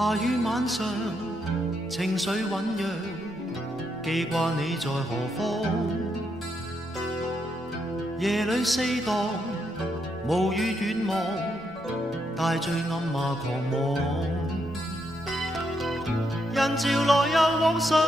下雨晚上，情绪酝酿，记挂你在何方？夜里四荡，无语远望，大醉暗骂狂妄。人潮来又往，想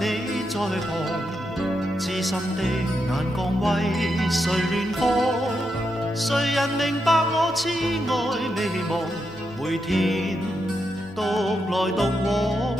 你在旁，痴心的眼光为谁乱放？谁人明白我痴爱未忘？每天独来独往，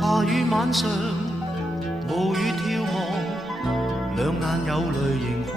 下雨晚上，无雨眺望，两眼有泪盈眶。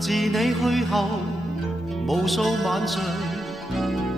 自你去后，无数晚上，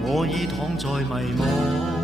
我已躺在迷惘。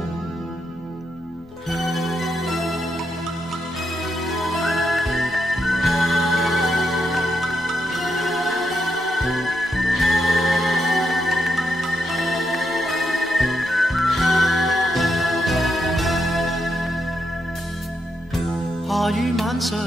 上，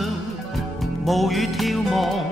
无语眺望，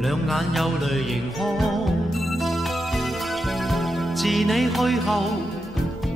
两眼有泪盈眶。自你去后，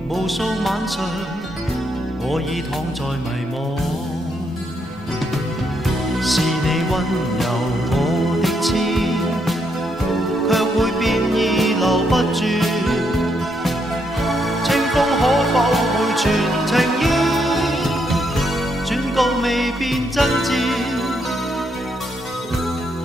无数晚上，我已躺在迷惘。是你温柔我的痴，却会变易留不住。清风可否会传真挚。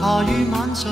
下雨晚上，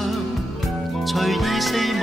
随意四望，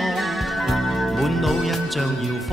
满脑印象摇晃。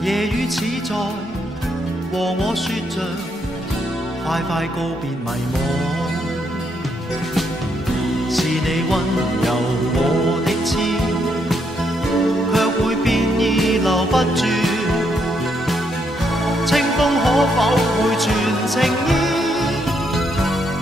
夜雨似在和我说着，快快告别迷惘。是你温柔我的痴，却会变易留不住。清风可否会传情意？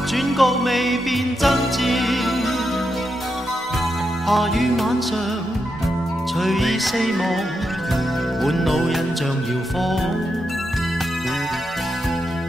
转告未变真挚。下雨晚上，随意四望，满脑印象摇晃。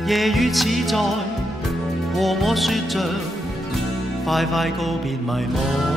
夜雨似在和我说着，快快告别迷惘。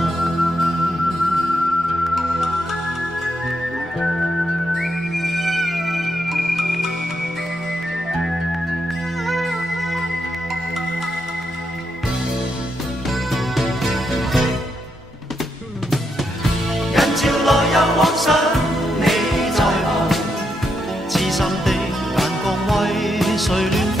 谁乱放？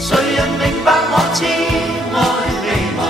谁人明白我痴爱未忘？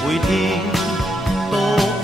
每天独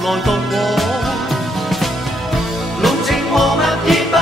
来独往，浓情和蜜意不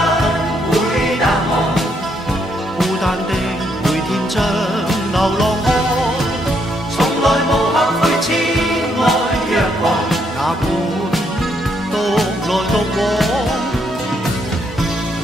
会淡忘。孤单的每天将流浪汉，从来无后悔，痴爱若狂，哪管独来独往，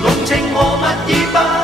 浓情和蜜意不。